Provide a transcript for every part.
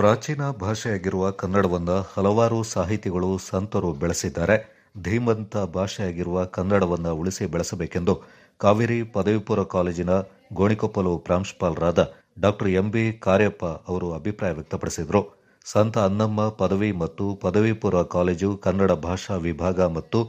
ಪ್ರಾಚೀನ ಭಾಷೆಯಾಗಿರುವ ಕನ್ನಡವನ್ನು ಹಲವಾರು ಸಾಹಿತಿಗಳು, ಸಂತರು ಬೆಳೆಸಿದ್ದಾರೆ. ಧೀಮಂತ ಭಾಷೆಯಾಗಿರುವ ಕನ್ನಡವನ್ನು ಉಳಿಸಿ ಬೆಳೆಸಬೇಕೆಂದು ಕಾವೇರಿ ಪದವಿಪೂರ್ವ ಕಾಲೇಜಿನ ಗೋಣಿಕೊಪ್ಪಲು ಪ್ರಾಂಶುಪಾಲರಾದ ಡಾಕ್ಟರ್ ಎಂ. ಬಿ. ಕಾರ್ಯಪ್ಪ ಅವರು ಅಭಿಪ್ರಾಯ ವ್ಯಕ್ತಪಡಿಸಿದರು. ಸಂತ ಅನ್ನಮ್ಮ ಪದವಿ ಮತ್ತು ಪದವಿ ಪೂರ್ವ ಕಾಲೇಜು ಕನ್ನಡ ಭಾಷಾ ವಿಭಾಗ ಮತ್ತು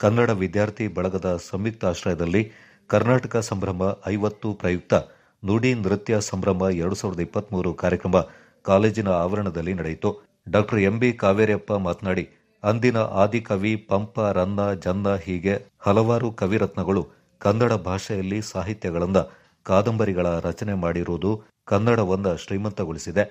ಕನ್ನಡ ವಿದ್ಯಾರ್ಥಿ ಬಳಗದ ಸಂಯುಕ್ತ ಆಶ್ರಯದಲ್ಲಿ ಕರ್ನಾಟಕ ಸಂಭ್ರಮ ಐವತ್ತು ಪ್ರಯುಕ್ತ ನುಡಿ ನೃತ್ಯ ಸಂಭ್ರಮ ಎರಡು ಸಾವಿರದ ಇಪ್ಪತ್ಮೂರು ಕಾರ್ಯಕ್ರಮ ಕಾಲೇಜಿನ ಆವರಣದಲ್ಲಿ ನಡೆಯಿತು. ಡಾಕ್ಟರ್ ಎಂಬಿ ಕಾವೇರಿಯಪ್ಪ ಮಾತನಾಡಿ, ಅಂದಿನ ಆದಿಕವಿ ಪಂಪ ರನ್ನ ಜನ್ನ ಹೀಗೆ ಹಲವಾರು ಕವಿರತ್ನಗಳು ಕನ್ನಡ ಭಾಷೆಯಲ್ಲಿ ಸಾಹಿತ್ಯಗಳನ್ನ ಕಾದಂಬರಿಗಳ ರಚನೆ ಮಾಡಿರುವುದು ಕನ್ನಡವನ್ನ ಶ್ರೀಮಂತಗೊಳಿಸಿದೆ.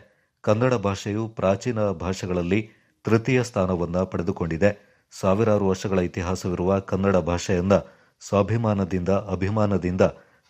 ಕನ್ನಡ ಭಾಷೆಯು ಪ್ರಾಚೀನ ಭಾಷೆಗಳಲ್ಲಿ ತೃತೀಯ ಸ್ಥಾನವನ್ನು ಪಡೆದುಕೊಂಡಿದೆ. ಸಾವಿರಾರು ವರ್ಷಗಳ ಇತಿಹಾಸವಿರುವ ಕನ್ನಡ ಭಾಷೆಯನ್ನ ಸ್ವಾಭಿಮಾನದಿಂದ ಅಭಿಮಾನದಿಂದ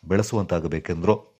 ಬೆಳೆಸುವಂತಾಗಬೇಕೆಂದರು.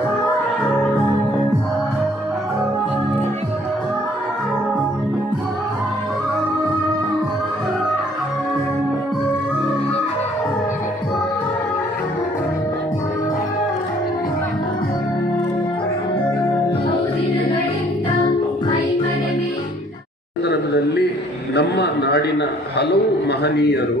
ನಮ್ಮ ನಾಡಿನ ಹಲವು ಮಹನೀಯರು,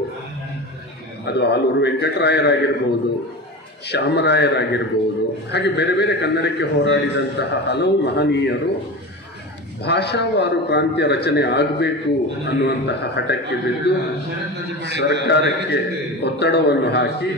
ಅದು ಆಲೂರು ವೆಂಕಟರಾಯರಾಗಿರ್ಬೋದು, ಶ್ಯಾಮರಾಯರಾಗಿರ್ಬೋದು, ಹಾಗೆ ಬೇರೆ ಬೇರೆ ಕನ್ನಡಕ್ಕೆ ಹೋರಾಡಿದಂತಹ ಹಲವು ಮಹನೀಯರು ಭಾಷಾವಾರು ಪ್ರಾಂತ್ಯ ರಚನೆ ಆಗಬೇಕು ಅನ್ನುವಂತಹ ಹಠಕ್ಕೆ ಬಿದ್ದು ಸರ್ಕಾರಕ್ಕೆ ಒತ್ತಡವನ್ನು ಹಾಕಿ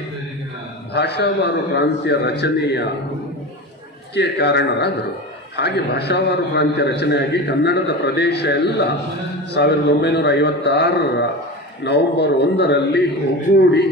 ಭಾಷಾವಾರು ಪ್ರಾಂತ್ಯ ರಚನೆಯಕ್ಕೆ ಕಾರಣರಾದರು. ಹಾಗೆ ಭಾಷಾವಾರು ಪ್ರಾಂತ್ಯ ರಚನೆಯಾಗಿ ಕನ್ನಡದ ಪ್ರದೇಶ ಎಲ್ಲ ಸಾವಿರದ ಒಂಬೈನೂರ ಐವತ್ತಾರರ ನವೆಂಬರ್ ಒಂದರಲ್ಲಿ ಒಗ್ಗೂಡಿ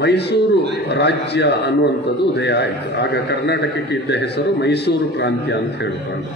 ಮೈಸೂರು ರಾಜ್ಯ ಅನ್ನುವಂಥದ್ದು ಉದಯ ಆಯಿತು. ಆಗ ಕರ್ನಾಟಕಕ್ಕೆ ಇದ್ದ ಹೆಸರು ಮೈಸೂರು ಪ್ರಾಂತ್ಯ ಅಂತ ಹೇಳಿಕೊಂಡು.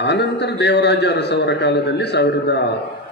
ಆನಂತರ ದೇವರಾಜ ಅರಸವರ ಕಾಲದಲ್ಲಿ ಸಾವಿರದ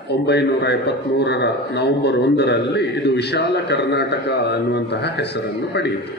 ಒಂಬೈನೂರ ಎಪ್ಪತ್ತ್ಮೂರರ ನವೆಂಬರ್ ಒಂದರಲ್ಲಿ ಇದು ವಿಶಾಲ ಕರ್ನಾಟಕ ಅನ್ನುವಂತಹ ಹೆಸರನ್ನು ಪಡೆಯಿತು.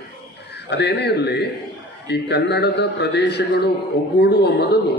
ಅದೇನೇ ಇರಲಿ ಈ ಕನ್ನಡದ ಪ್ರದೇಶಗಳು ಒಗ್ಗೂಡುವ ಮೊದಲು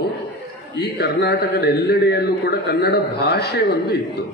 ಈ ಕರ್ನಾಟಕದ ಎಲ್ಲೆಡೆಯಲ್ಲೂ ಕೂಡ ಕನ್ನಡ ಭಾಷೆ ಒಂದು ಇತ್ತು.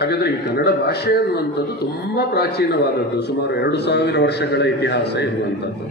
ಹಾಗಾದರೆ ಈ ಕನ್ನಡ ಭಾಷೆ ಅನ್ನುವಂಥದ್ದು ತುಂಬ ಪ್ರಾಚೀನವಾದದ್ದು, ಸುಮಾರು ಎರಡು ಸಾವಿರ ವರ್ಷಗಳ ಇತಿಹಾಸ ಇರುವಂಥದ್ದು.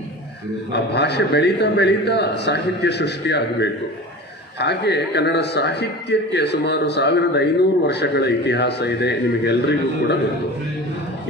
ಆ ಭಾಷೆ ಬೆಳೀತಾ ಬೆಳೀತಾ ಸಾಹಿತ್ಯ ಸೃಷ್ಟಿ ಆಗಬೇಕು ಹಾಗೆ ಕನ್ನಡ ಸಾಹಿತ್ಯಕ್ಕೆ ಸುಮಾರು ಸಾವಿರದ ಐನೂರು ವರ್ಷಗಳ ಇತಿಹಾಸ ಇದೆ ನಿಮಗೆಲ್ಲರಿಗೂ ಕೂಡ ಗೊತ್ತು.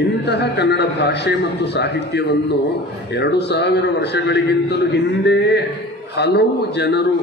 ಇಂತಹ ಕನ್ನಡ ಭಾಷೆ ಮತ್ತು ಸಾಹಿತ್ಯವನ್ನು ಎರಡು ಸಾವಿರ ವರ್ಷಗಳಿಗಿಂತಲೂ ಹಿಂದೆ ಹಲವು ಜನರು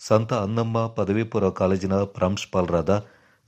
ಸಂತ ಅನ್ನಮ್ಮ ಪದವಿ ಪೂರ್ವ ಕಾಲೇಜಿನ ಪ್ರಾಂಶುಪಾಲರಾದ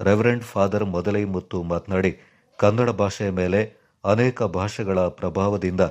ರೆವರೆಂಡ್ ಫಾದರ್ ಮೊದಲೈ ಮುತ್ತು ಮಾತನಾಡಿ, ಕನ್ನಡ ಭಾಷೆಯ ಮೇಲೆ ಅನೇಕ ಭಾಷೆಗಳ ಪ್ರಭಾವದಿಂದ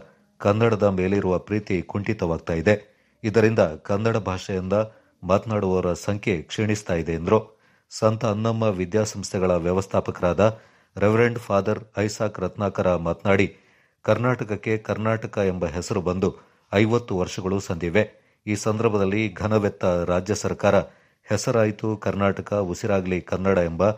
ಕನ್ನಡದ ಮೇಲಿರುವ ಪ್ರೀತಿ ಕುಂಠಿತವಾಗ್ತಾ ಇದೆ. ಇದರಿಂದ ಕನ್ನಡ ಭಾಷೆಯಿಂದ ಮಾತನಾಡುವವರ ಸಂಖ್ಯೆ ಕ್ಷೀಣಿಸ್ತಾ ಇದೆ ಎಂದರು. ಸಂತ ಅನ್ನಮ್ಮ ವಿದ್ಯಾಸಂಸ್ಥೆಗಳ ವ್ಯವಸ್ಥಾಪಕರಾದ ರೆವರೆಂಡ್ ಫಾದರ್ ಐಸಾಕ್ ರತ್ನಾಕರ ಮಾತನಾಡಿ, ಕರ್ನಾಟಕಕ್ಕೆ ಕರ್ನಾಟಕ ಎಂಬ ಹೆಸರು ಬಂದು ಐವತ್ತು ವರ್ಷಗಳು ಸಂದಿವೆ. ಈ ಸಂದರ್ಭದಲ್ಲಿ ಘನವೆತ್ತ ರಾಜ್ಯ ಸರ್ಕಾರ, ಹೆಸರಾಯಿತು ಕರ್ನಾಟಕ, ಉಸಿರಾಗಲಿ ಕನ್ನಡ ಎಂಬ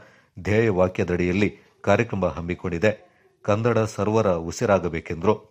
ಧ್ಯೇಯ ವಾಕ್ಯದಡಿಯಲ್ಲಿ ಕಾರ್ಯಕ್ರಮ ಹಮ್ಮಿಕೊಂಡಿದೆ. ಕನ್ನಡ ಸರ್ವರ ಉಸಿರಾಗಬೇಕೆಂದರು.